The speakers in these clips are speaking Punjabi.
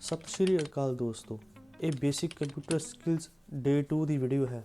ਸਤਿ ਸ਼੍ਰੀ ਅਕਾਲ ਦੋਸਤੋ, ਇਹ ਬੇਸਿਕ ਕੰਪਿਊਟਰ ਸਕਿੱਲਸ ਡੇ 2 ਦੀ ਵੀਡੀਓ ਹੈ,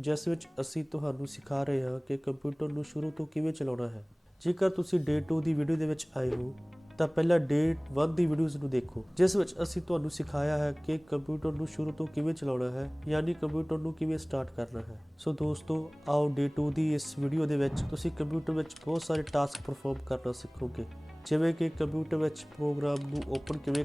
ਜਿਸ ਵਿੱਚ ਅਸੀਂ ਤੁਹਾਨੂੰ ਸਿਖਾ ਰਹੇ ਹਾਂ ਕਿ ਕੰਪਿਊਟਰ ਨੂੰ ਸ਼ੁਰੂ ਤੋਂ ਕਿਵੇਂ ਚਲਾਉਣਾ ਹੈ। ਜੇਕਰ ਤੁਸੀਂ ਡੇ 2 ਦੀ ਵੀਡੀਓ ਦੇ ਵਿੱਚ ਆਏ ਹੋ, ਤਾਂ ਪਹਿਲਾਂ ਡੇ 1 ਦੀ ਵੀਡੀਓਜ਼ ਨੂੰ ਦੇਖੋ, ਜਿਸ ਵਿੱਚ ਅਸੀਂ ਤੁਹਾਨੂੰ ਸਿਖਾਇਆ ਹੈ ਕਿ ਕੰਪਿਊਟਰ ਨੂੰ ਸ਼ੁਰੂ ਤੋਂ ਕਿਵੇਂ ਚਲਾਉਣਾ ਹੈ, ਯਾਨੀ ਕੰਪਿਊਟਰ ਨੂੰ ਕਿਵੇਂ ਸਟਾਰਟ ਕਰਨਾ ਹੈ। ਸੋ ਦੋਸਤੋ, ਆਓ ਡੇ 2 ਦੀ ਇਸ ਵੀਡੀਓ ਦੇ ਵਿੱਚ ਤੁਸੀਂ ਕੰਪਿਊਟਰ ਵਿੱਚ ਬਹੁਤ ਸਾਰੇ ਟਾਸਕ ਪਰਫਾਰਮ ਕਰਨਾ ਸਿੱਖੋਗੇ। ਜਿਵੇਂ ਕਿ ਕੰਪਿਊਟਰ ਵਿੱਚ ਪ੍ਰੋਗਰਾਮ ਨੂੰ ਓਪਨ ਕਿਵੇਂ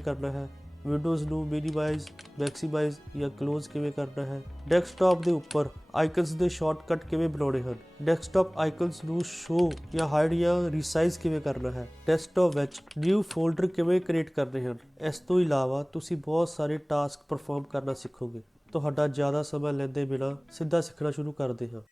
ਕਰਨਾ ਹੈ ਵਿੰਡੋਜ਼ ਨੂੰ ਮਿਨੀਮਾਈਜ਼ ਮੈਕਸੀਮਾਈਜ਼ ਜਾਂ ক্লোਜ਼ ਕਿਵੇਂ ਕਰਨਾ ਹੈ? ਡੈਸਕਟਾਪ ਦੇ ਉੱਪਰ ਆਈਕਨਸ ਦੇ ਸ਼ਾਰਟਕਟ ਕਿਵੇਂ ਬਣਾਉਣੇ ਹਨ? ਡੈਸਕਟਾਪ ਆਈਕਨਸ ਨੂੰ ਸ਼ੋ ਜਾਂ ਹਾਈਡ ਜਾਂ ਰੀਸਾਈਜ਼ ਕਿਵੇਂ ਕਰਨਾ ਹੈ? ਡੈਸਕਟਾਪ ਵਿੱਚ ਨਿਊ ਫੋਲਡਰ ਕਿਵੇਂ ਕ੍ਰੀਏਟ ਕਰਨੇ ਹਨ? ਇਸ ਤੋਂ ਇਲਾਵਾ ਤੁਸੀਂ ਬਹੁਤ ਸਾਰੇ ਟਾਸਕ ਪਰਫਾਰਮ ਕਰਨਾ ਸਿੱਖੋਗੇ। ਤੁਹਾਡਾ ਜ਼ਿਆਦਾ ਸਮਾਂ ਲੈਂਦੇ ਬਿਨਾਂ ਸਿੱਧਾ ਸਿੱਖਣਾ ਸ਼ੁਰੂ ਕਰਦੇ ਹਾਂ।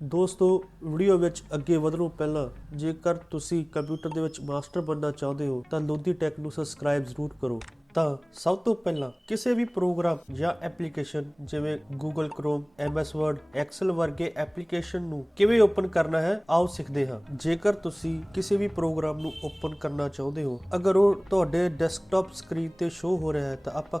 ਦੋਸਤੋ ਵੀਡੀਓ ਵਿੱਚ ਅੱਗੇ ਵਧਣੋਂ ਪਹਿਲਾਂ ਜੇਕਰ ਤੁਸੀਂ ਕੰਪਿਊਟਰ ਦੇ ਵਿੱਚ ਮਾਸਟਰ ਬਣਨਾ ਚਾਹੁੰਦੇ ਹੋ ਤਾਂ ਲੋਧੀ ਟੈਕ ਨੂੰ ਸਬਸਕ੍ਰਾਈਬ ਜ਼ਰੂਰ ਕਰੋ। ਤਾਂ ਸਭ ਤੋਂ ਪਹਿਲਾਂ ਕਿਸੇ ਵੀ ਪ੍ਰੋਗਰਾਮ ਜਾਂ ਐਪਲੀਕੇਸ਼ਨ ਜਿਵੇਂ Google Chrome, MS Word, Excel ਵਰਗੇ ਐਪਲੀਕੇਸ਼ਨ ਨੂੰ ਕਿਵੇਂ ਓਪਨ ਕਰਨਾ ਹੈ ਆਓ ਸਿੱਖਦੇ ਹਾਂ। ਜੇਕਰ ਤੁਸੀਂ ਕਿਸੇ ਵੀ ਪ੍ਰੋਗਰਾਮ ਨੂੰ ਓਪਨ ਕਰਨਾ ਚਾਹੁੰਦੇ ਹੋ ਅਗਰ ਉਹ ਤੁਹਾਡੇ ਡੈਸਕਟਾਪ ਸਕਰੀਨ ਤੇ ਸ਼ੋ ਹੋ ਰਿਹਾ ਹੈ ਤਾਂ ਆਪਾਂ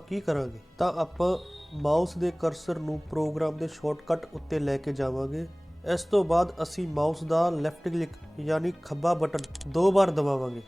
ਕੀ ਕਰਾਂਗੇ? ਤਾਂ ਆਪਾਂ ਮਾਊਸ ਦੇ ਕਰਸਰ ਨੂੰ ਪ੍ਰੋਗਰਾਮ ਦੇ ਸ਼ਾਰਟਕਟ ਉੱਤੇ ਲੈ ਕੇ ਜਾਵਾਂਗੇ। ਇਸ ਤੋਂ ਬਾਅਦ ਅਸੀਂ ਮਾਊਸ ਦਾ ਲੈਫਟ ਕਲਿੱਕ ਯਾਨੀ ਖੱਬਾ ਬਟਨ ਦੋ ਵਾਰ ਦਬਾਵਾਂਗੇ,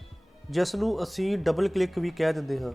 ਜਿਸ ਨੂੰ ਅਸੀਂ ਡਬਲ ਕਲਿੱਕ ਵੀ ਕਹਿ ਦਿੰਦੇ ਹਾਂ।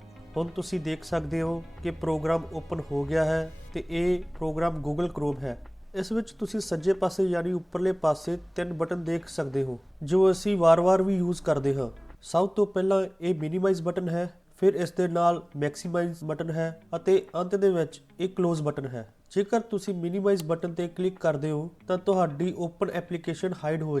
ਹੁਣ ਤੁਸੀਂ ਦੇਖ ਸਕਦੇ ਹੋ ਕਿ ਪ੍ਰੋਗਰਾਮ ਓਪਨ ਹੋ ਗਿਆ ਹੈ ਤੇ ਇਹ ਪ੍ਰੋਗਰਾਮ Google Chrome ਹੈ। ਇਸ ਵਿੱਚ ਤੁਸੀਂ ਸੱਜੇ ਪਾਸੇ ਯਾਨੀ ਉੱਪਰਲੇ ਪਾਸੇ ਤਿੰਨ ਬਟਨ ਦੇਖ ਸਕਦੇ ਹੋ, ਜੋ ਅਸੀਂ ਵਾਰ-ਵਾਰ ਵੀ ਯੂਜ਼ ਕਰਦੇ ਹਾਂ। ਸਭ ਤੋਂ ਪਹਿਲਾਂ ਇਹ ਮਿਨੀਮਾਈਜ਼ ਬਟਨ ਹੈ, ਫਿਰ ਇਸ ਦੇ ਨਾਲ ਮੈਕਸੀਮਾਈਜ਼ ਬਟਨ ਹੈ ਅਤੇ ਅੰਤ ਦੇ ਵਿੱਚ ਇਹ ਕਲੋਜ਼ ਬਟਨ ਹੈ। ਜੇਕਰ ਤੁਸੀਂ ਮਿਨੀਮਾਈਜ਼ ਬਟਨ ਤੇ ਕਲਿੱਕ ਕਰਦੇ ਹੋ, ਤਾਂ ਤੁਹਾਡੀ ਓਪਨ ਐਪਲੀਕੇਸ਼ਨ ਹਾਈਡ ਹੋ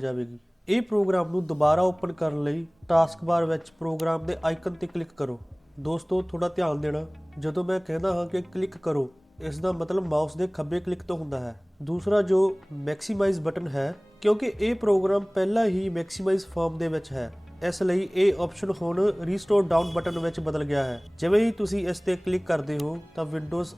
ਜਾਵੇਗੀ। ਇਹ ਪ੍ਰੋਗਰਾਮ ਨੂੰ ਦੁਬਾਰਾ ਓਪਨ ਕਰਨ ਲਈ ਟਾਸਕ ਬਾਰ ਵਿੱਚ ਪ੍ਰੋਗਰਾਮ ਦੇ ਆਈਕਨ ਤੇ ਕਲਿੱਕ ਕਰੋ। ਦੋਸਤੋ ਥੋੜਾ ਧਿਆਨ ਦੇਣਾ, ਜਦੋਂ ਮੈਂ ਕਹਿੰਦਾ ਹਾਂ ਕਿ ਕਲਿੱਕ ਕਰੋ, ਇਸ ਦਾ ਮਤਲਬ ਮਾਊਸ ਦੇ ਖੱਬੇ ਕਲਿੱਕ ਤੋਂ ਹੁੰਦਾ ਹੈ। ਦੂਸਰਾ, ਜੋ ਮੈਕਸਿਮਾਈਜ਼ ਬਟਨ ਹੈ, ਕਿਉਂਕਿ ਇਹ ਪ੍ਰੋਗਰਾਮ ਪਹਿਲਾਂ ਹੀ ਮੈਕਸਿਮਾਈਜ਼ ਫਾਰਮ ਦੇ ਵਿੱਚ ਹੈ। ਇਸ ਲਈ ਇਹ ਆਪਸ਼ਨ ਹੁਣ ਰੀਸਟੋਰ ਡਾਊਨ ਬਟਨ ਵਿੱਚ ਬਦਲ ਗਿਆ ਹੈ। ਜਿਵੇਂ ਹੀ ਤੁਸੀਂ ਇਸ ਤੇ ਕਲਿੱਕ ਕਰਦੇ ਹੋ, ਤਾਂ ਵਿੰਡੋਜ਼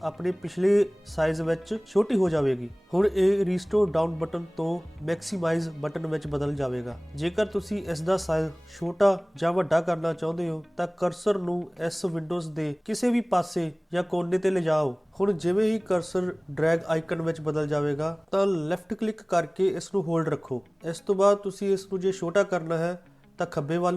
ਆਪਣੇ ਪਿਛਲੇ ਸਾਈਜ਼ ਵਿੱਚ ਛੋਟੀ ਹੋ ਜਾਵੇਗੀ। ਹੁਣ ਇਹ ਰੀਸਟੋਰ ਡਾਊਨ ਬਟਨ ਤੋਂ ਮੈਕਸਿਮਾਈਜ਼ ਬਟਨ ਵਿੱਚ ਬਦਲ ਜਾਵੇਗਾ। ਜੇਕਰ ਤੁਸੀਂ ਇਸ ਦਾ ਸਾਈਜ਼ ਛੋਟਾ ਜਾਂ ਵੱਡਾ ਕਰਨਾ ਚਾਹੁੰਦੇ ਹੋ, ਤਾਂ ਕਰਸਰ ਨੂੰ ਇਸ ਵਿੰਡੋਜ਼ ਦੇ ਕਿਸੇ ਵੀ ਪਾਸੇ ਜਾਂ ਕੋਨੇ ਤੇ ਲਿਜਾਓ। ਹੁਣ ਜਿਵੇਂ ਹੀ ਕਰਸਰ ਡਰੈਗ ਆਈਕਨ ਵਿੱਚ ਬਦਲ ਜਾਵੇਗਾ, ਤਾਂ ਲੈਫਟ ਕਲਿੱਕ ਕਰਕੇ ਇਸ ਨੂੰ ਹੋਲਡ ਰੱਖੋ। ਇਸ ਤੋਂ ਬਾਅਦ ਤੁਸੀਂ ਇਸ ਨੂੰ ਜੇ ਛੋਟਾ ਕਰਨਾ ਹੈ ਤਾਂ ਖੱਬੇ ਵੱਲ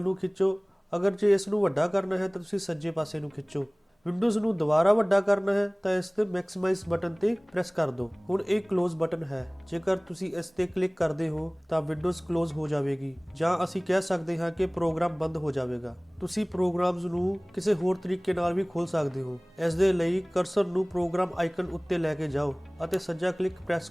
ਨੂੰ ਖਿੱਚੋ। ਅਗਰ ਜੇ ਇਸ ਨੂੰ ਵੱਡਾ ਕਰਨਾ ਹੈ ਤਾਂ ਤੁਸੀਂ ਸੱਜੇ ਪਾਸੇ ਨੂੰ ਖਿੱਚੋ। ਵਿੰਡੋਜ਼ ਨੂੰ ਦੁਬਾਰਾ ਵੱਡਾ ਕਰਨਾ ਹੈ ਤਾਂ ਇਸ ਤੇ ਮੈਕਸਿਮਾਈਜ਼ ਬਟਨ ਤੇ ਪ੍ਰੈਸ ਕਰ ਦਿਓ ਹੁਣ ਇਹ ਕਲੋਜ਼ ਬਟਨ ਹੈ। ਜੇਕਰ ਤੁਸੀਂ ਇਸ ਤੇ ਕਲਿੱਕ ਕਰਦੇ ਹੋ ਤਾਂ ਵਿੰਡੋਜ਼ ਕਲੋਜ਼ ਹੋ ਜਾਵੇਗੀ ਜਾਂ ਅਸੀਂ ਕਹਿ ਸਕਦੇ ਹਾਂ ਕਿ ਪ੍ਰੋਗਰਾਮ ਬੰਦ ਹੋ ਜਾਵੇਗਾ। ਤੁਸੀਂ ਪ੍ਰੋਗਰਾਮਸ ਨੂੰ ਕਿਸੇ ਹੋਰ ਤਰੀਕੇ ਨਾਲ ਵੀ ਖੋਲ ਸਕਦੇ ਹੋ। ਇਸ ਦੇ ਲਈ ਕਰਸਰ ਨੂੰ ਪ੍ਰੋਗਰਾਮ ਆਈਕਨ ਉੱਤੇ ਲੈ ਕੇ ਜਾਓ ਅਤੇ ਸੱਜਾ ਕਲਿੱਕ ਪ੍ਰੈਸ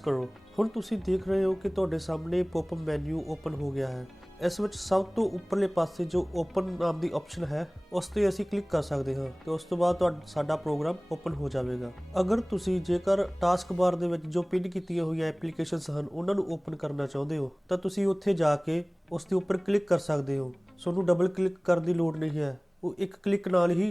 ਕਰੋ। ਹੁਣ ਤੁਸੀਂ ਦੇਖ ਰਹੇ ਹੋ ਕਿ ਤੁਹਾਡੇ ਸਾਹਮਣੇ ਪੌਪਅਪ ਮੈਨੂ ਓਪਨ ਹੋ ਗਿਆ ਹੈ। ਇਸ ਵਿੱਚ ਸਭ ਤੋਂ ਉੱਪਰਲੇ ਪਾਸੇ ਜੋ ਓਪਨ ਨਾਮ ਦੀ ਆਪਸ਼ਨ ਹੈ, ਉਸ ਤੇ ਅਸੀਂ ਕਲਿੱਕ ਕਰ ਸਕਦੇ ਹਾਂ ਤੇ ਉਸ ਤੋਂ ਬਾਅਦ ਤੁਹਾਡਾ, ਸਾਡਾ ਪ੍ਰੋਗਰਾਮ ਓਪਨ ਹੋ ਜਾਵੇਗਾ। ਅਗਰ ਤੁਸੀਂ ਜੇਕਰ ਟਾਸਕ ਬਾਰ ਦੇ ਵਿੱਚ ਜੋ ਪਿਨ ਕੀਤੀਆਂ ਹੋਈਆਂ ਐਪਲੀਕੇਸ਼ਨਸ ਹਨ, ਉਹਨਾਂ ਨੂੰ ਓਪਨ ਕਰਨਾ ਚਾਹੁੰਦੇ ਹੋ, ਤਾਂ ਤੁਸੀਂ ਉੱਥੇ ਜਾ ਕੇ ਉਸ ਦੇ ਉੱਪਰ ਕਲਿੱਕ ਕਰ ਸਕਦੇ ਹੋ। ਤੁਹਾਨੂੰ ਡਬਲ ਕਲਿੱਕ ਕਰਨ ਦੀ ਲੋੜ ਨਹੀਂ ਹੈ। ਉਹ ਇੱਕ ਕਲਿੱਕ ਨਾਲ ਹੀ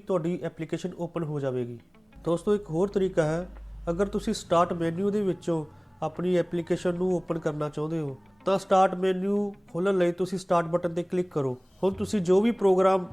ਤੁਹਾਡੀ ਐਪਲੀਕੇਸ਼ਨ ਓਪਨ ਹੋ ਜਾਵੇਗੀ। ਦੋਸਤੋ, ਇੱਕ ਹੋਰ ਤਰੀਕਾ ਹੈ, ਅਗਰ ਤੁਸੀਂ ਸਟਾਰਟ ਮੈਨੂ ਦੇ ਵਿੱਚੋਂ ਆਪਣੀ ਐਪਲੀਕੇਸ਼ਨ ਨੂੰ ਓਪਨ ਕਰਨਾ ਚਾਹੁੰਦੇ ਹੋ ਤਾਂ ਸਟਾਰਟ ਮੈਨੂ ਖੋਲ੍ਹਣ ਲਈ ਤੁਸੀਂ ਸਟਾਰਟ ਬਟਨ ਤੇ ਕਲਿੱਕ ਕਰੋ। ਹੁਣ ਤੁਸੀਂ ਜੋ ਵੀ ਪ੍ਰੋਗਰਾਮ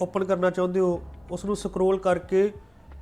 ਓਪਨ ਕਰਨਾ ਚਾਹੁੰਦੇ ਹੋ ਉਸ ਨੂੰ ਸਕਰੋਲ ਕਰਕੇ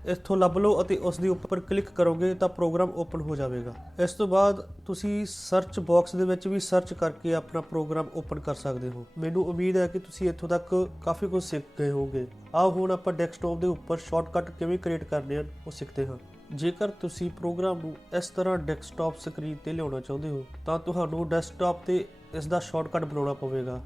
ਇੱਥੋਂ ਲੱਭ ਲਓ ਅਤੇ ਉਸ ਦੇ ਉੱਪਰ ਕਲਿੱਕ ਕਰੋਗੇ ਤਾਂ ਪ੍ਰੋਗਰਾਮ ਓਪਨ ਹੋ ਜਾਵੇਗਾ। ਇਸ ਤੋਂ ਬਾਅਦ ਤੁਸੀਂ ਸਰਚ ਬਾਕਸ ਦੇ ਵਿੱਚ ਵੀ ਸਰਚ ਕਰਕੇ ਆਪਣਾ ਪ੍ਰੋਗਰਾਮ ਓਪਨ ਕਰ ਸਕਦੇ ਹੋ। ਮੈਨੂੰ ਉਮੀਦ ਹੈ ਕਿ ਤੁਸੀਂ ਇੱਥੋਂ ਤੱਕ ਕਾਫੀ ਕੁਝ ਸਿੱਖ ਗਏ ਹੋਵੋਗੇ। ਆਓ ਹੁਣ ਆਪਾਂ ਡੈਸਕਟਾਪ ਦੇ ਉੱਪਰ ਸ਼ਾਰਟਕਟ ਕਿਵੇਂ ਕ੍ਰੀਏਟ ਕਰਨੇ ਹਨ, ਉਹ ਸਿੱਖਦੇ ਹਾਂ। ਜੇਕਰ ਤੁਸੀਂ ਪ੍ਰੋਗਰਾਮ ਨੂੰ ਇਸ ਤਰ੍ਹਾਂ ਡੈਸਕਟਾਪ ਸਕਰੀਨ ਤੇ ਲਿਆਉਣਾ ਚਾਹੁੰਦੇ ਹੋ, ਤਾਂ ਤੁਹਾਨੂੰ ਡੈਸਕਟਾਪ ਤੇ ਇਸ ਦਾ ਸ਼ਾਰਟਕਟ ਬਣਾਉਣਾ ਪਵੇਗਾ।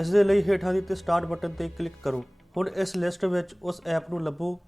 ਇਸ ਦੇ ਲਈ ਹੇਠਾਂ ਦੀ ਦਿੱਤੇ ਸਟਾਰਟ ਬਟਨ ਤੇ ਕਲਿੱਕ ਕਰੋ। ਹੁਣ ਇਸ ਲਿਸਟ ਵਿੱਚ ਉਸ ਐਪ ਨੂੰ ਲੱਭੋ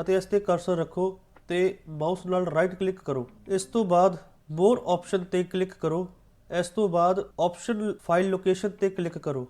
ਅਤੇ ਇਸ ਤੇ ਕਰਸਰ ਰੱਖੋ ਤੇ ਮਾਊਸ ਨਾਲ ਰਾਈਟ ਕਲਿੱਕ ਕਰੋ। ਇਸ ਤੋਂ ਬਾਅਦ ਮੋਰ ਆਪਸ਼ਨ ਤੇ ਕਲਿੱਕ ਕਰੋ। ਇਸ ਤੋਂ ਬਾਅਦ ਆਪਸ਼ਨ ਫਾਈਲ ਲੋਕੇਸ਼ਨ ਤੇ ਕਲਿੱਕ ਕਰੋ।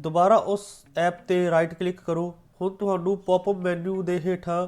ਦੁਬਾਰਾ ਉਸ ਐਪ ਤੇ ਰਾਈਟ ਕਲਿੱਕ ਕਰੋ। ਹੁਣ ਤੁਹਾਨੂੰ ਪੌਪਅਪ ਮੈਨੂ ਦੇ ਹੇਠਾਂ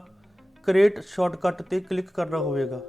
ਕ੍ਰੀਏਟ ਸ਼ਾਰਟਕਟ ਤੇ ਕਲਿੱਕ ਕਰਨਾ ਹੋਵੇਗਾ।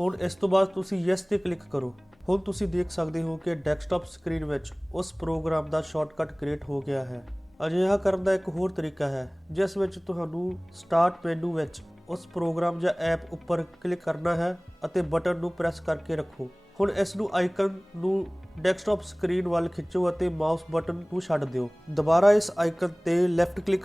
ਹੁਣ ਇਸ ਤੋਂ ਬਾਅਦ ਤੁਸੀਂ ਯੈਸ ਤੇ ਕਲਿੱਕ ਕਰੋ। ਹੁਣ ਤੁਸੀਂ ਦੇਖ ਸਕਦੇ ਹੋ ਕਿ ਡੈਸਕਟਾਪ ਸਕਰੀਨ ਵਿੱਚ ਉਸ ਪ੍ਰੋਗਰਾਮ ਦਾ ਸ਼ਾਰਟਕਟ ਕ੍ਰੀਏਟ ਹੋ ਗਿਆ ਹੈ। ਅਜਿਹਾ ਕਰਨ ਦਾ ਇੱਕ ਹੋਰ ਤਰੀਕਾ ਹੈ, ਜਿਸ ਵਿੱਚ ਤੁਹਾਨੂੰ ਸਟਾਰਟ ਮੈਨੂ ਵਿੱਚ ਉਸ ਪ੍ਰੋਗਰਾਮ ਜਾਂ ਐਪ ਉੱਪਰ ਕਲਿੱਕ ਕਰਨਾ ਹੈ ਅਤੇ ਬਟਨ ਨੂੰ ਪ੍ਰੈਸ ਕਰਕੇ ਰੱਖੋ। ਹੁਣ ਇਸ ਨੂੰ ਆਈਕਨ ਨੂੰ ਡੈਸਕਟਾਪ ਸਕਰੀਨ ਵੱਲ ਖਿੱਚੋ ਅਤੇ ਮਾਊਸ ਬਟਨ ਨੂੰ ਛੱਡ ਦਿਓ। ਦੁਬਾਰਾ ਇਸ ਆਈਕਨ ਤੇ ਲੈਫਟ ਕਲਿੱਕ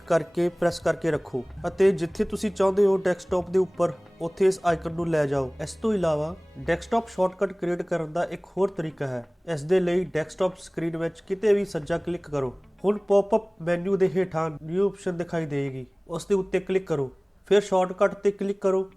ਕਰਕੇ ਪ੍ਰੈਸ ਕਰਕੇ ਰੱਖੋ ਅਤੇ ਜਿੱਥੇ ਤੁਸੀਂ ਚਾਹੁੰਦੇ ਹੋ ਡੈਸਕਟਾਪ ਦੇ ਉੱਪਰ, ਉੱਥੇ ਇਸ ਆਈਕਨ ਨੂੰ ਲੈ ਜਾਓ। ਇਸ ਤੋਂ ਇਲਾਵਾ ਡੈਸਕਟਾਪ ਸ਼ਾਰਟਕਟ ਕ੍ਰੀਏਟ ਕਰਨ ਦਾ ਇੱਕ ਹੋਰ ਤਰੀਕਾ ਹੈ। ਇਸ ਦੇ ਲਈ ਡੈਸਕਟਾਪ ਸਕਰੀਨ ਵਿੱਚ ਕਿਤੇ ਵੀ ਸੱਜਾ ਕਲਿੱਕ ਕਰੋ। ਹੁਣ ਪੌਪਅਪ ਮੈਨੂ ਦੇ ਹੇਠਾਂ ਨਿਊ ਆਪਸ਼ਨ ਦਿਖਾਈ ਦੇਗੀ ਉਸ ਦੇ ਉੱਤੇ ਕਲਿੱਕ ਕਰੋ। ਫਿਰ ਸ਼ਾਰਟਕਟ ਤੇ ਕਲਿੱਕ ਕਰੋ।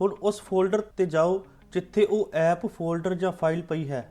ਹੁਣ ਉਸ ਫੋਲਡਰ ਤੇ ਜਾਓ ਜਿੱਥੇ ਉਹ ਐਪ ਫੋਲਡਰ ਜਾਂ ਫਾਈਲ ਪਈ ਹੈ।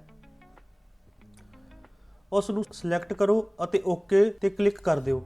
ਉਸ ਨੂੰ ਸਿਲੈਕਟ ਕਰੋ ਅਤੇ ਓਕੇ ਤੇ ਕਲਿੱਕ ਕਰ ਦਿਓ।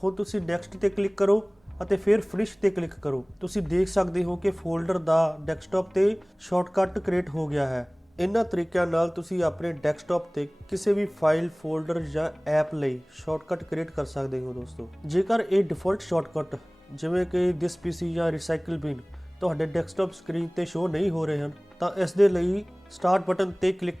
ਹੁਣ ਤੁਸੀਂ ਨੈਕਸਟ ਤੇ ਕਲਿੱਕ ਕਰੋ ਅਤੇ ਫਿਰ ਫਿਨਿਸ਼ ਤੇ ਕਲਿੱਕ ਕਰੋ। ਤੁਸੀਂ ਦੇਖ ਸਕਦੇ ਹੋ ਕਿ ਫੋਲਡਰ ਦਾ ਡੈਸਕਟਾਪ ਤੇ ਸ਼ਾਰਟਕਟ ਕ੍ਰੀਏਟ ਹੋ ਗਿਆ ਹੈ। ਇਹਨਾਂ ਤਰੀਕਿਆਂ ਨਾਲ ਤੁਸੀਂ ਆਪਣੇ ਡੈਸਕਟਾਪ ਤੇ ਕਿਸੇ ਵੀ ਫਾਈਲ ਫੋਲਡਰ ਜਾਂ ਐਪ ਲਈ ਸ਼ਾਰਟਕਟ ਕ੍ਰੀਏਟ ਕਰ ਸਕਦੇ ਹੋ ਦੋਸਤੋ। ਜੇਕਰ ਇਹ ਡਿਫਾਲਟ ਸ਼ਾਰਟਕਟ ਜਿਵੇਂ ਕਿ ਦਿਸ ਪੀਸੀ ਜਾਂ ਰੀਸਾਈਕਲ ਬਿਨ ਤੁਹਾਡੇ ਡੈਸਕਟਾਪ ਸਕਰੀਨ ਤੇ ਸ਼ੋ ਨਹੀਂ ਹੋ ਰਹੇ ਹਨ, ਤਾਂ ਇਸ ਦੇ ਲਈ ਸਟਾਰਟ ਬਟਨ ਤੇ ਕਲਿੱਕ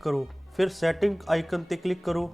ਕਰੋ, ਫਿਰ ਸੈਟਿੰਗ ਆਈਕਨ ਤੇ ਕਲਿੱਕ ਕਰੋ।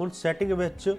ਹੁਣ ਸੈਟਿੰਗ ਵਿੱਚ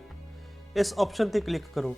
ਇਸ ਆਪਸ਼ਨ ਤੇ ਕਲਿੱਕ ਕਰੋ।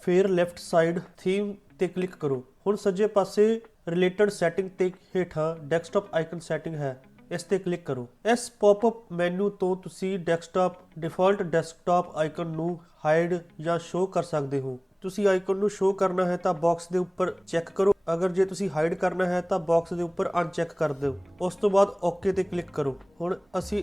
ਫਿਰ ਲੈਫਟ ਸਾਈਡ ਥੀਮ ਤੇ ਕਲਿੱਕ ਕਰੋ। ਹੁਣ ਸੱਜੇ ਪਾਸੇ ਰਿਲੇਟਡ ਸੈਟਿੰਗ ਤੇ ਹੇਠਾਂ ਡੈਸਕਟਾਪ ਆਈਕਨ ਸੈਟਿੰਗ ਹੈ, ਇਸ ਤੇ ਕਲਿੱਕ ਕਰੋ। ਇਸ ਪੌਪਅਪ ਮੈਨੂ ਤੋਂ ਤੁਸੀਂ ਡੈਸਕਟਾਪ, ਡਿਫਾਲਟ ਡੈਸਕਟਾਪ ਆਈਕਨ ਨੂੰ ਹਾਈਡ ਜਾਂ ਸ਼ੋ ਕਰ ਸਕਦੇ ਹੋ। ਤੁਸੀਂ ਆਈਕਨ ਨੂੰ ਸ਼ੋ ਕਰਨਾ ਹੈ ਤਾਂ ਬਾਕਸ ਦੇ ਉੱਪਰ ਚੈੱਕ ਕਰੋ। ਅਗਰ ਜੇ ਤੁਸੀਂ ਹਾਈਡ ਕਰਨਾ ਹੈ ਤਾਂ ਬਾਕਸ ਦੇ ਉੱਪਰ ਅਨਚੈੱਕ ਕਰ ਦਿਓ। ਉਸ ਤੋਂ ਬਾਅਦ ਓਕੇ ਤੇ ਕਲਿੱਕ ਕਰੋ। ਹੁਣ ਅਸੀਂ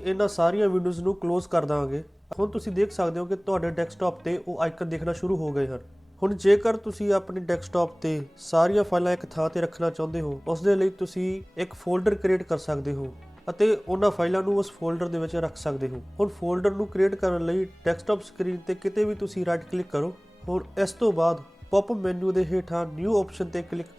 ਇਹਨਾਂ ਸਾਰੀਆਂ ਵਿੰਡੋਜ਼ ਨੂੰ ਕਲੋਜ਼ ਕਰ ਦਾਂਗੇ। ਹੁਣ ਤੁਸੀਂ ਦੇਖ ਸਕਦੇ ਹੋ ਕਿ ਤੁਹਾਡੇ ਡੈਸਕਟਾਪ ਤੇ ਉਹ ਆਈਕਨ ਦਿਖਣਾ ਸ਼ੁਰੂ ਹੋ ਗਏ ਹਨ। ਹੁਣ ਜੇਕਰ ਤੁਸੀਂ ਆਪਣੇ ਡੈਸਕਟਾਪ ਤੇ ਸਾਰੀਆਂ ਫਾਈਲਾਂ ਇੱਕ ਥਾਂ ਤੇ ਰੱਖਣਾ ਚਾਹੁੰਦੇ ਹੋ, ਉਸ ਦੇ ਲਈ ਤੁਸੀਂ ਇੱਕ ਫੋਲਡਰ ਕ੍ਰੀਏਟ ਕਰ ਸਕਦੇ ਹੋ ਅਤੇ ਉਹਨਾਂ ਫਾਈਲਾਂ ਨੂੰ ਉਸ ਫੋਲਡਰ ਦੇ ਵਿੱਚ ਰੱਖ ਸਕਦੇ ਹੋ। ਹੁਣ ਫੋਲਡਰ ਨੂੰ ਕ੍ਰੀਏਟ ਕਰਨ ਲਈ ਡੈਸਕਟਾਪ ਸਕਰੀਨ ਤੇ ਕਿਤੇ ਵੀ ਤੁਸੀਂ ਰਾਈਟ ਕਲਿੱਕ ਕਰੋ। ਹੁਣ ਇਸ ਤੋਂ ਬਾਅਦ ਪੌਪਅਪ ਮੈਨੂ ਦੇ ਹੇਠਾਂ ਨਿਊ ਆਪਸ਼ਨ ਤੇ ਕਲਿੱਕ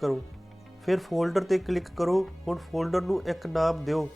ਕਰੋ। ਫਿਰ ਫੋਲਡਰ ਤੇ ਕਲਿੱਕ ਕਰੋ। ਹੁਣ ਫੋਲਡਰ ਨੂੰ ਇੱਕ ਨਾਮ ਦਿਓ।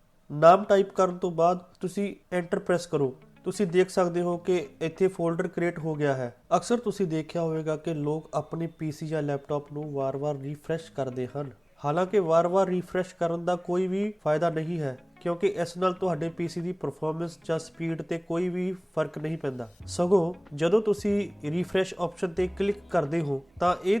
ਨਾਮ ਟਾਈਪ ਕਰਨ ਤੋਂ ਬਾਅਦ ਤੁਸੀਂ ਐਂਟਰ ਪ੍ਰੈਸ ਕਰੋ। ਤੁਸੀਂ ਦੇਖ ਸਕਦੇ ਹੋ ਕਿ ਇੱਥੇ ਫੋਲਡਰ ਕ੍ਰੀਏਟ ਹੋ ਗਿਆ ਹੈ। ਅਕਸਰ ਤੁਸੀਂ ਦੇਖਿਆ ਹੋਵੇਗਾ ਕਿ ਲੋਕ ਆਪਣੇ ਪੀਸੀ ਜਾਂ ਲੈਪਟਾਪ ਨੂੰ ਵਾਰ-ਵਾਰ ਰੀਫਰੈਸ਼ ਕਰਦੇ ਹਨ। ਹਾਲਾਂਕਿ ਵਾਰ-ਵਾਰ ਰੀਫਰੈਸ਼ ਕਰਨ ਦਾ ਕੋਈ ਵੀ ਫਾਇਦਾ ਨਹੀਂ ਹੈ। ਕਿਉਂਕਿ ਇਸ ਨਾਲ ਤੁਹਾਡੇ ਪੀਸੀ ਦੀ ਪਰਫਾਰਮੈਂਸ ਜਾਂ ਸਪੀਡ ਤੇ ਕੋਈ ਵੀ ਫ਼ਰਕ ਨਹੀਂ ਪੈਂਦਾ। ਸਗੋਂ ਜਦੋਂ ਤੁਸੀਂ ਰੀਫਰੈਸ਼ ਆਪਸ਼ਨ ਤੇ ਕਲਿੱਕ ਕਰਦੇ ਹੋ, ਤਾਂ ਇਹ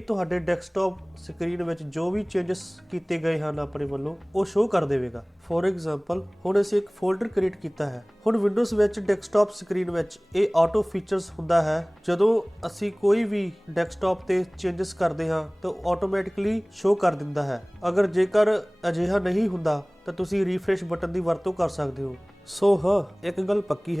ਤੁਹਾਡੇ ਡੈਸਕਟਾਪ ਸਕਰੀਨ ਵਿੱਚ ਜੋ ਵੀ ਚੇਂਜਸ ਕੀਤੇ ਗਏ ਹਨ ਆਪਣੇ ਵੱਲੋਂ, ਉਹ ਸ਼ੋਅ ਕਰ ਦੇਵੇਗਾ। ਫੋਰ ਐਗਜ਼ਾਮਪਲ, ਹੁਣ ਅਸੀਂ ਇੱਕ ਫੋਲਡਰ ਕ੍ਰੀਏਟ ਕੀਤਾ ਹੈ। ਹੁਣ ਵਿੰਡੋਜ਼ ਵਿੱਚ, ਡੈਸਕਟਾਪ ਸਕਰੀਨ ਵਿੱਚ ਇਹ ਆਟੋ ਫੀਚਰਸ ਹੁੰਦਾ ਹੈ। ਜਦੋਂ ਅਸੀਂ ਕੋਈ ਵੀ ਡੈਸਕਟਾਪ ਤੇ ਚੇਂਜਸ ਕਰਦੇ ਹਾਂ, ਤਾਂ ਆਟੋਮੈਟਿਕਲੀ ਸ਼ੋ ਕਰ ਦਿੰਦਾ ਹੈ। ਅਗਰ ਜੇਕਰ ਅਜਿਹਾ ਨਹੀਂ ਹੁੰਦਾ, ਤਾਂ ਤੁਸੀਂ ਰੀਫਰੈਸ਼ ਬਟਨ ਦੀ ਵਰਤੋਂ ਕਰ ਸਕਦੇ ਹੋ। ਸੋ ਹਾਂ, ਇੱਕ ਗੱਲ ਪੱਕੀ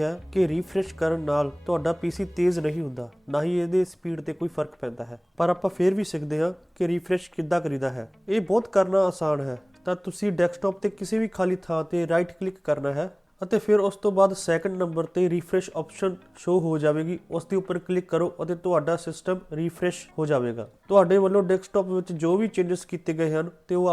ਹੈ ਕਿ ਰੀਫਰੈਸ਼ ਕਰਨ ਨਾਲ ਤੁਹਾਡਾ ਪੀਸੀ ਤੇਜ਼ ਨਹੀਂ ਹੁੰਦਾ, ਨਾ ਹੀ ਇਹਦੇ ਸਪੀਡ ਤੇ ਕੋਈ ਫ਼ਰਕ ਪੈਂਦਾ ਹੈ। ਪਰ ਆਪਾਂ ਫੇਰ ਵੀ ਸਿੱਖਦੇ ਹਾਂ ਕਿ ਰੀਫਰੈਸ਼ ਕਿੱਦਾਂ ਕਰੀਦਾ ਹੈ। ਇਹ ਬਹੁਤ ਕਰਨਾ ਆਸਾਨ ਹੈ। ਤਾਂ ਤੁਸੀਂ ਡੈਸਕਟਾਪ ਤੇ ਕਿਸੇ ਵੀ ਖਾਲੀ ਥਾਂ ਤੇ ਰਾਈਟ ਕਲਿੱਕ ਕਰਨਾ ਹੈ ਅਤੇ ਫਿਰ ਉਸ ਤੋਂ ਬਾਅਦ ਸੈਕੰਡ ਨੰਬਰ ਤੇ ਰੀਫਰੈਸ਼ ਆਪਸ਼ਨ ਸ਼ੋ ਹੋ ਜਾਵੇਗੀ। ਉਸ ਦੇ ਉੱਪਰ ਕਲਿੱਕ ਕਰੋ ਅਤੇ ਤੁਹਾਡਾ ਸਿਸਟਮ ਰੀਫਰੈਸ਼ ਹੋ ਜਾਵੇਗਾ। ਤੁਹਾਡੇ ਵੱਲੋਂ ਡੈਸਕਟਾਪ ਵਿੱਚ ਜੋ ਵੀ ਚੇਂਜਸ ਕੀਤੇ ਗਏ ਹਨ ਤੇ ਉਹ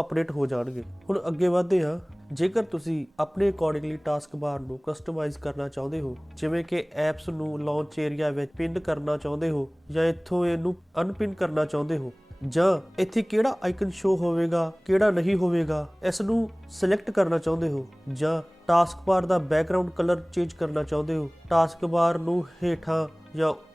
ਅਪਡੇਟ ਹੋ ਜਾਣਗੇ। ਹੁਣ ਅੱਗੇ ਵਧਦੇ ਹਾਂ। ਜੇਕਰ ਤੁਸੀਂ ਆਪਣੇ ਅਕੋਰਡਿੰਗਲੀ ਟਾਸਕ ਬਾਰ ਨੂੰ ਕਸਟਮਾਈਜ਼ ਕਰਨਾ ਚਾਹੁੰਦੇ ਹੋ, ਜਿਵੇਂ ਕਿ ਐਪਸ ਨੂੰ ਲਾਂਚ ਏਰੀਆ ਵਿੱਚ ਪਿਨ ਕਰਨਾ ਚਾਹੁੰਦੇ ਹੋ ਜਾਂ ਇੱਥੋਂ ਇਹਨੂੰ ਅਨਪਿੰਨ ਕਰਨਾ ਚਾਹੁੰਦੇ ਹੋ ਜਾਂ ਇੱਥੇ ਕਿਹੜਾ ਆਈਕਨ ਸ਼ੋ ਹੋਵੇਗਾ, ਕਿਹੜਾ ਨਹੀਂ ਹੋਵੇਗਾ ਇਸ ਨੂੰ ਸਿਲੈਕਟ ਕਰਨਾ ਚਾਹੁੰਦੇ ਹੋ ਜਾਂ ਟਾਸਕ ਬਾਰ ਦਾ ਬੈਕਗ੍ਰਾਉਂਡ ਕਲਰ ਚੇਂਜ ਕਰਨਾ ਚਾਹੁੰਦੇ ਹੋ ਟਾਸਕ ਬਾਰ ਨੂੰ ਹੇਠਾਂ ਜਾਂ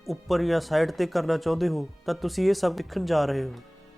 ਉੱਪਰ ਜਾਂ ਸਾਈਡ ਤੇ ਕਰਨਾ ਚਾਹੁੰਦੇ ਹੋ, ਤਾਂ ਤੁਸੀਂ ਇਹ ਸਭ ਦੇਖਣ ਜਾ ਰਹੇ ਹੋ।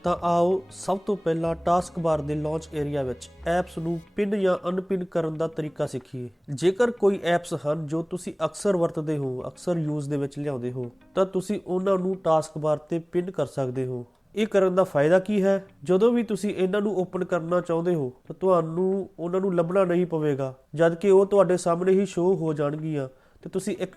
ਤਾਂ ਆਓ ਸਭ ਤੋਂ ਪਹਿਲਾਂ ਟਾਸਕ ਬਾਰ ਦੇ ਲਾਂਚ ਏਰੀਆ ਵਿੱਚ ਐਪਸ ਨੂੰ ਪਿਨ ਜਾਂ ਅਨਪਿਨ ਕਰਨ ਦਾ ਤਰੀਕਾ ਸਿੱਖੀਏ। ਜੇਕਰ ਕੋਈ ਐਪਸ ਹਨ ਜੋ ਤੁਸੀਂ ਅਕਸਰ ਵਰਤਦੇ ਹੋ, ਅਕਸਰ ਯੂਜ਼ ਦੇ ਵਿੱਚ ਲਿਆਉਂਦੇ ਹੋ, ਤਾਂ ਤੁਸੀਂ ਉਹਨਾਂ ਨੂੰ ਟਾਸਕ ਬਾਰ ਤੇ ਪਿਨ ਕਰ ਸਕਦੇ ਹੋ। ਇਹ ਕਰਨ ਦਾ ਫਾਇਦਾ ਕੀ ਹੈ? ਜਦੋਂ ਵੀ ਤੁਸੀਂ ਇਹਨਾਂ ਨੂੰ ਓਪਨ ਕਰਨਾ ਚਾਹੁੰਦੇ ਹੋ, ਤਾਂ ਤੁਹਾਨੂੰ ਉਹਨਾਂ ਨੂੰ ਲੱਭਣਾ ਨਹੀਂ ਪਵੇਗਾ। ਜਦ ਕਿ ਉਹ ਤੁਹਾਡੇ ਸਾਹਮਣੇ ਹੀ ਸ਼ੋਅ ਹੋ ਜਾਣਗੀਆਂ, ਤੇ ਤੁਸੀਂ ਇੱਕ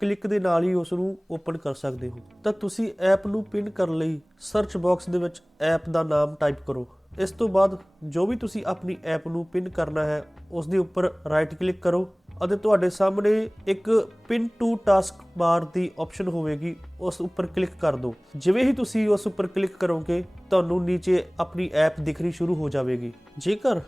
ਕਲਿੱਕ ਦੇ ਨਾਲ ਹੀ ਉਸ ਨੂੰ ਓਪਨ ਕਰ ਸਕਦੇ ਹੋ। ਤਾਂ ਤੁਸੀਂ ਐਪ ਨੂੰ ਪਿਨ ਕਰਨ ਲਈ ਸਰਚ ਬਾਕਸ ਦੇ ਵਿੱਚ ਐਪ ਦਾ ਨਾਮ ਟਾਈਪ ਕਰੋ। ਇਸ ਤੋਂ ਬਾਅਦ ਜੋ ਵੀ ਤੁਸੀਂ ਆਪਣੀ ਐਪ ਨੂੰ ਪਿਨ ਕਰਨਾ ਹੈ ਉਸ ਦੇ ਉੱਪਰ ਰਾਈਟ ਕਲਿੱਕ ਕਰੋ। ਅਤੇ ਤੁਹਾਡੇ ਸਾਹਮਣੇ ਇੱਕ ਪਿਨ ਟੂ ਟਾਸਕ ਬਾਰ ਦੀ ਆਪਸ਼ਨ ਹੋਵੇਗੀ, ਉਸ ਉੱਪਰ ਕਲਿੱਕ ਕਰ ਦਿਓ। ਜਿਵੇਂ ਹੀ ਤੁਸੀਂ ਉਸ ਉੱਪਰ ਕਲਿੱਕ ਕਰੋਗੇ, ਤੁਹਾਨੂੰ ਨੀਚੇ ਆਪਣੀ ਐਪ ਦਿਖਣੀ ਸ਼ੁਰੂ ਹੋ ਜਾਵੇਗੀ। ਜੇਕਰ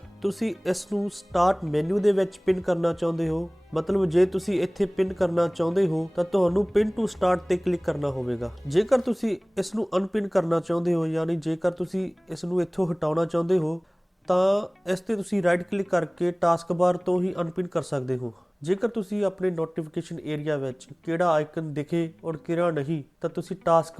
ਤੁਸੀਂ ਇਸ ਨੂੰ ਸਟਾਰਟ ਮੈਨੂ ਦੇ ਵਿੱਚ ਪਿਨ ਕਰਨਾ ਚਾਹੁੰਦੇ ਹੋ, ਮਤਲਬ ਜੇ ਤੁਸੀਂ ਇੱਥੇ ਪਿਨ ਕਰਨਾ ਚਾਹੁੰਦੇ ਹੋ, ਤਾਂ ਤੁਹਾਨੂੰ ਪਿਨ ਟੂ ਸਟਾਰਟ ਤੇ ਕਲਿੱਕ ਕਰਨਾ ਹੋਵੇਗਾ। ਜੇਕਰ ਤੁਸੀਂ ਇਸ ਨੂੰ ਅਨਪਿਨ ਕਰਨਾ ਚਾਹੁੰਦੇ ਹੋ, ਯਾਨੀ ਜੇਕਰ ਤੁਸੀਂ ਇਸ ਨੂੰ ਇੱਥੋਂ ਹਟਾਉਣਾ ਚਾਹੁੰਦੇ ਹੋ, ਤਾਂ ਇਸ ਤੇ ਤੁਸੀਂ ਰਾਈਟ ਕਲਿੱਕ ਕਰਕੇ ਟਾਸਕ ਬਾਰ ਤੋਂ ਹੀ ਅਨਪਿਨ ਕਰ ਸਕਦੇ ਹੋ। ਜੇਕਰ ਤੁਸੀਂ ਆਪਣੇ ਨੋਟੀਫਿਕੇਸ਼ਨ ਏਰੀਆ ਵਿੱਚ ਕਿਹੜਾ ਆਈਕਨ ਦਿਖੇ ਔਰ ਕਿਹੜਾ ਨਹੀਂ, ਤਾਂ ਤੁਸੀਂ ਟਾਸਕ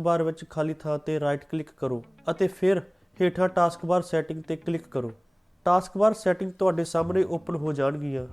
ਬਾਰ ਵਿੱਚ ਖਾਲੀ ਥਾਂ ਤੇ ਰਾਈਟ ਕਲਿੱਕ ਕਰੋ ਅਤੇ ਫਿਰ ਹੇਠਾਂ ਟਾਸਕ ਬਾਰ ਸੈਟਿੰਗ ਤੇ ਕਲਿੱਕ ਕਰੋ। ਟਾਸਕ ਬਾਰ ਸੈਟਿੰਗ ਤੁਹਾਡੇ ਸਾਹਮਣੇ ਓਪਨ ਹੋ ਜਾਣਗੀਆਂ।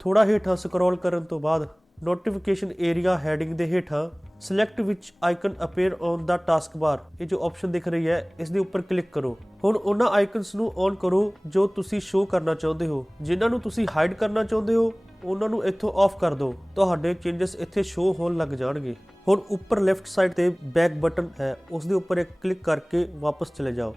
ਥੋੜਾ ਹੇਠਾਂ ਸਕਰੋਲ ਕਰਨ ਤੋਂ ਬਾਅਦ ਨੋਟੀਫਿਕੇਸ਼ਨ ਏਰੀਆ ਹੈਡਿੰਗ ਦੇ ਹੇਠਾਂ select which icon appear on the task bar ਇਹ ਜੋ ਆਪਸ਼ਨ ਦਿਖ ਰਹੀ ਹੈ, ਇਸ ਦੇ ਉੱਪਰ ਕਲਿੱਕ ਕਰੋ। ਹੁਣ ਉਹਨਾਂ ਆਈਕਨਸ ਨੂੰ ਔਨ ਕਰੋ ਜੋ ਤੁਸੀਂ ਸ਼ੋ ਕਰਨਾ ਚਾਹੁੰਦੇ ਹੋ। ਜਿਨ੍ਹਾਂ ਨੂੰ ਤੁਸੀਂ ਹਾਈਡ ਕਰਨਾ ਚਾਹੁੰਦੇ ਹੋ ਉਹਨਾਂ ਨੂੰ ਇੱਥੋਂ ਆਫ ਕਰ ਦਿਓ। ਤੁਹਾਡੇ ਚੇਂਜਸ ਇੱਥੇ ਸ਼ੋ ਹੋਣ ਲੱਗ ਜਾਣਗੇ। ਹੁਣ ਉੱਪਰ ਲੈਫਟ ਸਾਈਡ ਤੇ ਬੈਕ ਬਟਨ ਹੈ। ਉਸ ਦੇ ਉੱਪਰ ਇੱਕ ਕਲਿੱਕ ਕਰਕੇ ਵਾਪਸ ਚਲੇ ਜਾਓ।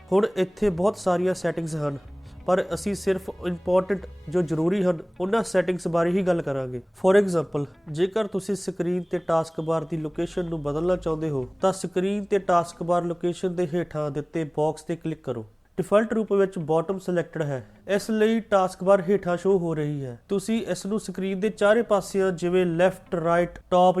ਹੁਣ ਇੱਥੇ ਬਹੁਤ ਸਾਰੀਆਂ ਸੈਟਿੰਗਸ ਹਨ। ਪਰ ਅਸੀਂ ਸਿਰਫ ਇੰਪੋਰਟੈਂਟ ਜੋ ਜ਼ਰੂਰੀ ਹਨ, ਉਹਨਾਂ ਸੈਟਿੰਗਸ ਬਾਰੇ ਹੀ ਗੱਲ ਕਰਾਂਗੇ। ਫੋਰ ਐਗਜ਼ਾਮਪਲ ਜੇਕਰ ਤੁਸੀਂ ਸਕਰੀਨ ਤੇ ਟਾਸਕਬਾਰ ਦੀ ਲੋਕੇਸ਼ਨ ਨੂੰ ਬਦਲਣਾ ਚਾਹੁੰਦੇ ਹੋ, ਤਾਂ ਸਕਰੀਨ ਤੇ ਟਾਸਕਬਾਰ ਲੋਕੇਸ਼ਨ ਦੇ ਹੇਠਾਂ ਦਿੱਤੇ ਬਾਕਸ ਤੇ ਕਲਿੱਕ ਕਰੋ। ਡਿਫਾਲਟ ਰੂਪ ਵਿੱਚ ਬਾਟਮ ਸਿਲੈਕਟਡ ਹੈ। ਇਸ ਲਈ ਟਾਸਕ ਬਾਰ ਹੇਠਾਂ ਸ਼ੋ ਹੋ ਰਹੀ ਹੈ। ਤੁਸੀਂ ਇਸ ਨੂੰ ਸਕਰੀਨ ਦੇ ਚਾਰੇ ਪਾਸਿਆਂ, ਜਿਵੇਂ ਲੈਫਟ ਰਾਈਟ ਟਾਪ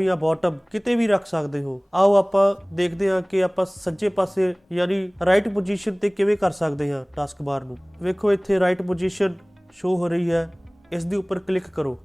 ਜਾਂ ਬਾਟਮ ਕਿਤੇ ਵੀ ਰੱਖ ਸਕਦੇ ਹੋ। ਆਓ ਆਪਾਂ ਦੇਖਦੇ ਹਾਂ ਕਿ ਆਪਾਂ ਸੱਜੇ ਪਾਸੇ ਯਾਨੀ ਰਾਈਟ ਪੋਜੀਸ਼ਨ ਤੇ ਕਿਵੇਂ ਕਰ ਸਕਦੇ ਹਾਂ ਟਾਸਕ ਬਾਰ ਨੂੰ। ਵੇਖੋ, ਇੱਥੇ ਰਾਈਟ ਪੋਜੀਸ਼ਨ ਸ਼ੋ ਹੋ ਰਹੀ ਹੈ। ਇਸ ਦੇ ਉੱਪਰ ਕਲਿੱਕ ਕਰੋ।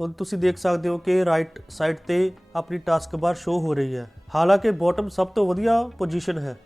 ਹੁਣ ਤੁਸੀਂ ਦੇਖ ਸਕਦੇ ਹੋ ਕਿ ਰਾਈਟ ਸਾਈਡ ਤੇ ਆਪਣੀ ਟਾਸਕ ਬਾਰ ਸ਼ੋ ਹੋ ਰਹੀ ਹੈ। ਹਾਲਾਂਕਿ ਬਾਟਮ ਸਭ ਤੋਂ ਵਧੀਆ ਪੋਜੀਸ਼ਨ ਹੈ।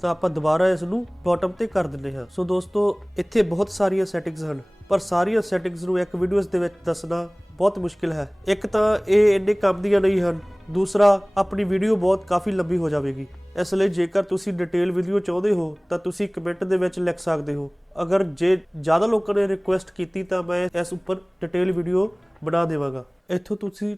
ਤਾਂ ਆਪਾਂ ਦੁਬਾਰਾ ਇਸ ਨੂੰ ਬਾਟਮ ਤੇ ਕਰ ਦਿੰਦੇ ਹਾਂ। ਸੋ ਦੋਸਤੋ, ਇੱਥੇ ਬਹੁਤ ਸਾਰੀਆਂ ਸੈਟਿੰਗਸ ਹਨ, ਪਰ ਸਾਰੀਆਂ ਸੈਟਿੰਗਸ ਨੂੰ ਇੱਕ ਵੀਡੀਓਜ਼ ਦੇ ਵਿੱਚ ਦੱਸਣਾ ਬਹੁਤ ਮੁਸ਼ਕਿਲ ਹੈ। ਇੱਕ ਤਾਂ ਇਹ ਇੰਨੇ ਕੰਮ ਦੀਆਂ ਨਹੀਂ ਹਨ, ਦੂਸਰਾ ਆਪਣੀ ਵੀਡੀਓ ਬਹੁਤ ਕਾਫੀ ਲੰਬੀ ਹੋ ਜਾਵੇਗੀ। ਇਸ ਲਈ ਜੇਕਰ ਤੁਸੀਂ ਡਿਟੇਲ ਵੀਡੀਓ ਚਾਹੁੰਦੇ ਹੋ, ਤਾਂ ਤੁਸੀਂ ਕਮੈਂਟ ਦੇ ਵਿੱਚ ਲਿਖ ਸਕਦੇ ਹੋ। ਅਗਰ ਜੇ ਜ਼ਿਆਦਾ ਲੋਕਾਂ ਨੇ ਰਿਕੁਐਸਟ ਕੀਤੀ, ਤਾਂ ਮੈਂ ਇਸ ਉੱਪਰ ਡਿਟੇਲ ਵੀਡੀਓ ਬਣਾ ਦੇਵਾਂਗਾ। ਇੱਥੋਂ ਤੁਸੀਂ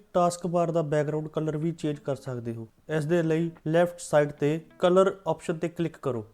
ਟਾਸਕ ਬਾਰ ਦਾ ਬੈਕਗ੍ਰਾਉਂਡ ਕਲਰ ਵੀ ਚੇਂਜ ਕਰ ਸਕਦੇ ਹੋ। ਇਸ ਦੇ ਲਈ ਲੈਫਟ ਸਾਈਡ ਤੇ ਕਲਰ ਆਪਸ਼ਨ ਤੇ ਕਲਿੱਕ ਕਰੋ।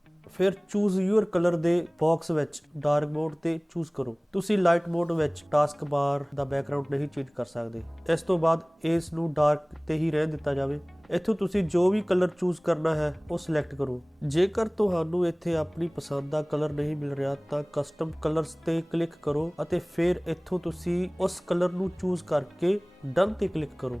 ਫਿਰ ਚੂਜ਼ ਯੂਅਰ ਕਲਰ ਦੇ ਬਾਕਸ ਵਿੱਚ ਡਾਰਕ ਮੋਡ ਤੇ ਚੂਜ਼ ਕਰੋ। ਤੁਸੀਂ ਲਾਈਟ ਮੋਡ ਵਿੱਚ ਟਾਸਕ ਬਾਰ ਦਾ ਬੈਕਗ੍ਰਾਉਂਡ ਨਹੀਂ ਚੇਂਜ ਕਰ ਸਕਦੇ। ਇਸ ਤੋਂ ਬਾਅਦ ਇਸ ਨੂੰ ਡਾਰਕ ਤੇ ਹੀ ਰਹਿਣ ਦਿੱਤਾ ਜਾਵੇ। ਇੱਥੋਂ ਤੁਸੀਂ ਜੋ ਵੀ ਕਲਰ ਚੂਜ਼ ਕਰਨਾ ਹੈ, ਉਹ ਸਿਲੈਕਟ ਕਰੋ। ਜੇਕਰ ਤੁਹਾਨੂੰ ਇੱਥੇ ਆਪਣੀ ਪਸੰਦ ਦਾ ਕਲਰ ਨਹੀਂ ਮਿਲ ਰਿਹਾ, ਤਾਂ ਕਸਟਮ ਕਲਰਸ ਤੇ ਕਲਿੱਕ ਕਰੋ ਅਤੇ ਫਿਰ ਇੱਥੋਂ ਤੁਸੀਂ ਉਸ ਕਲਰ ਨੂੰ ਚੂਜ਼ ਕਰਕੇ ਡਨ ਤੇ ਕਲਿੱਕ ਕਰੋ।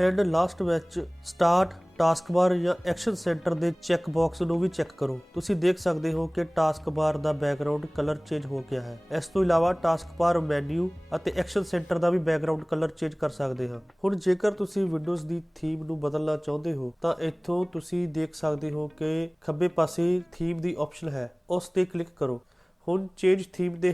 ਐਂਡ ਲਾਸਟ ਵਿੱਚ ਸਟਾਰਟ ਟਾਸਕ ਬਾਰ ਜਾਂ ਐਕਸ਼ਨ ਸੈਂਟਰ ਦੇ ਚੈੱਕ ਬਾਕਸ ਨੂੰ ਵੀ ਚੈੱਕ ਕਰੋ। ਤੁਸੀਂ ਦੇਖ ਸਕਦੇ ਹੋ ਕਿ ਟਾਸਕ ਬਾਰ ਦਾ ਬੈਕਗ੍ਰਾਉਂਡ ਕਲਰ ਚੇਂਜ ਹੋ ਗਿਆ ਹੈ। ਇਸ ਤੋਂ ਇਲਾਵਾ ਟਾਸਕ ਬਾਰ ਮੈਨੂ ਅਤੇ ਐਕਸ਼ਨ ਸੈਂਟਰ ਦਾ ਵੀ ਬੈਕਗ੍ਰਾਉਂਡ ਕਲਰ ਚੇਂਜ ਕਰ ਸਕਦੇ ਹਾਂ। ਹੁਣ ਜੇਕਰ ਤੁਸੀਂ ਵਿੰਡੋਜ਼ ਦੀ ਥੀਮ ਨੂੰ ਬਦਲਣਾ ਚਾਹੁੰਦੇ ਹੋ, ਤਾਂ ਇੱਥੋਂ ਤੁਸੀਂ ਦੇਖ ਸਕਦੇ ਹੋ ਕਿ ਖੱਬੇ ਪਾਸੇ ਥੀਮ ਦੀ ਆਪਸ਼ਨ ਹੈ, ਉਸ ਤੇ ਕਲਿੱਕ ਕਰੋ। ਹੁਣ ਚੇਂਜ ਥੀਮ ਦੇ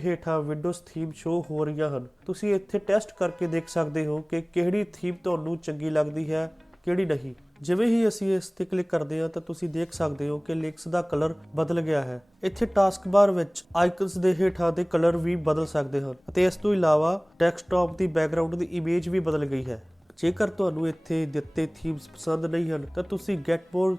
ਹੇਠਾਂ ਵਿੰਡੋਜ਼ ਥੀਮ ਸ਼ੋ ਹੋ ਰਹੀਆਂ ਹਨ। ਤੁਸੀਂ ਇੱਥੇ ਟੈਸਟ ਕਰਕੇ ਦੇਖ ਸਕਦੇ ਹੋ ਕਿ ਕਿਹੜੀ ਥੀਮ ਤੁਹਾਨੂੰ ਚੰਗੀ ਲੱਗਦੀ ਹੈ, ਕਿਹੜੀ ਨਹੀਂ। ਜਿਵੇਂ ਹੀ ਅਸੀਂ ਇਸ ਤੇ ਕਲਿੱਕ ਕਰਦੇ ਹਾਂ ਤਾਂ ਤੁਸੀਂ ਦੇਖ ਸਕਦੇ ਹੋ ਕਿ ਲਿਕਸ ਦਾ ਕਲਰ ਬਦਲ ਗਿਆ ਹੈ। ਇੱਥੇ ਟਾਸਕ ਬਾਰ ਵਿੱਚ ਆਈਕਨਸ ਦੇ ਹੇਠਾਂ ਦੇ ਕਲਰ ਵੀ ਬਦਲ ਸਕਦੇ ਹਨ ਅਤੇ ਇਸ ਤੋਂ ਇਲਾਵਾ ਡੈਸਕਟਾਪ ਦੀ ਬੈਕਗ੍ਰਾਉਂਡ ਦੀ ਇਮੇਜ ਵੀ ਬਦਲ ਗਈ ਹੈ। ਜੇਕਰ ਤੁਹਾਨੂੰ ਇੱਥੇ ਦਿੱਤੇ ਥੀਮਸ ਪਸੰਦ ਨਹੀਂ ਹਨ ਤਾਂ ਤੁਸੀਂ ਗੈਟ ਮੋਰ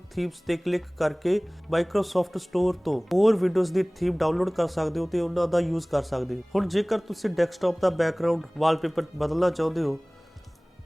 ਥੀਮਸ ਤੇ ਕਲਿੱਕ ਕਰਕੇ ਮਾਈਕਰੋਸਾਫਟ ਸਟੋਰ ਤੋਂ ਹੋਰ ਵਿੰਡੋਜ਼ ਦੀ ਥੀਮ ਡਾਊਨਲੋਡ ਕਰ ਸਕਦੇ ਹੋ ਤੇ ਉਹਨਾਂ ਦਾ ਯੂਜ਼ ਕਰ ਸਕਦੇ ਹੋ। ਹੁਣ ਜੇਕਰ ਤੁਸੀਂ ਡੈਸਕਟਾਪ ਦਾ ਬੈਕਗ੍ਰਾਉਂਡ ਵਾਲਪੇਪਰ ਬਦਲਣਾ ਚਾਹੁੰਦੇ ਹੋ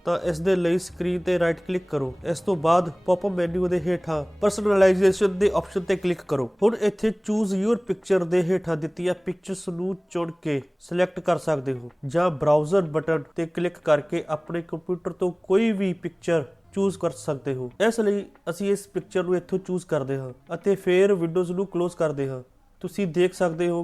ਤਾਂ ਇਸ ਦੇ ਲਈ ਸਕਰੀਨ ਤੇ ਰਾਈਟ ਕਲਿੱਕ ਕਰੋ। ਇਸ ਤੋਂ ਬਾਅਦ ਪੌਪਅਪ ਮੈਨੂ ਦੇ ਹੇਠਾਂ ਪਰਸਨਲਾਈਜੇਸ਼ਨ ਦੇ ਆਪਸ਼ਨ ਤੇ ਕਲਿੱਕ ਕਰੋ। ਹੁਣ ਇੱਥੇ ਚੂਜ਼ ਯੂਰ ਪਿਕਚਰ ਦੇ ਹੇਠਾਂ ਦਿੱਤੀਆਂ ਪਿਕਚਰਸ ਨੂੰ ਚੁਣ ਕੇ ਸਿਲੈਕਟ ਕਰ ਸਕਦੇ ਹੋ ਜਾਂ ਬ੍ਰਾਊਜ਼ਰ ਬਟਨ ਤੇ ਕਲਿੱਕ ਕਰਕੇ ਆਪਣੇ ਕੰਪਿਊਟਰ ਤੋਂ ਕੋਈ ਵੀ ਪਿਕਚਰ ਚੂਜ਼ ਕਰ ਸਕਦੇ ਹੋ। ਇਸ ਲਈ ਅਸੀਂ ਇਸ ਪਿਕਚਰ ਨੂੰ ਇੱਥੋਂ ਚੂਜ਼ ਕਰਦੇ ਹਾਂ ਅਤੇ ਫਿਰ ਵਿੰਡੋਜ਼ ਨੂੰ ਕਲੋਜ਼ ਕਰਦੇ ਹਾਂ। ਤੁਸੀਂ ਦੇਖ ਸਕਦੇ ਹੋ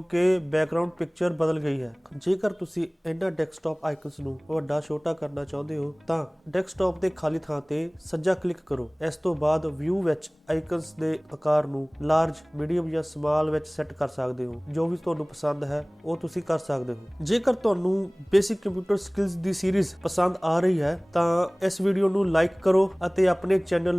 ਕਿ ਬੈਕਗ੍ਰਾਉਂਡ ਪਿਕਚਰ ਬਦਲ ਗਈ ਹੈ। ਜੇਕਰ ਤੁਸੀਂ ਇਹਨਾਂ ਡੈਸਕਟਾਪ ਆਈਕਨਸ ਨੂੰ ਵੱਡਾ, ਛੋਟਾ ਕਰਨਾ ਚਾਹੁੰਦੇ ਹੋ, ਤਾਂ ਡੈਸਕਟਾਪ ਦੇ ਖਾਲੀ ਥਾਂ ਤੇ ਸੱਜਾ ਕਲਿੱਕ ਕਰੋ। ਇਸ ਤੋਂ ਬਾਅਦ ਵਿਊ ਵਿੱਚ ਆਈਕਨਸ ਦੇ ਆਕਾਰ ਨੂੰ ਲਾਰਜ ਮੀਡੀਅਮ ਜਾਂ ਸਮਾਲ ਵਿੱਚ ਸੈੱਟ ਕਰ ਸਕਦੇ ਹੋ। ਜੋ ਵੀ ਤੁਹਾਨੂੰ ਪਸੰਦ ਹੈ, ਉਹ ਤੁਸੀਂ ਕਰ ਸਕਦੇ ਹੋ। ਜੇਕਰ ਤੁਹਾਨੂੰ ਬੇਸਿਕ ਕੰਪਿਊਟਰ ਸਕਿੱਲਸ ਦੀ ਸੀਰੀਜ਼ ਪਸੰਦ ਆ ਰਹੀ ਹੈ, ਤਾਂ ਇਸ ਵੀਡੀਓ ਨੂੰ ਲਾਈਕ ਕਰੋ ਅਤੇ ਆਪਣੇ ਚੈਨਲ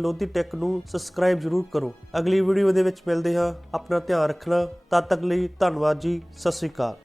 ਲੋਧੀ ਟੈਕ ਨੂੰ ਸਬਸਕ੍ਰਾਈਬ ਜ਼ਰੂਰ ਕਰੋ। ਅਗਲੀ ਵੀਡੀਓ ਦੇ ਵਿੱਚ ਮਿਲਦੇ ਹਾਂ। ਆਪਣਾ ਧਿਆਨ ਰੱਖਣਾ। ਤਦ ਤੱਕ ਲਈ ਧੰਨਵਾਦ ਜੀ ਸਤਿ ਸ਼੍ਰੀ ਅਕਾਲ।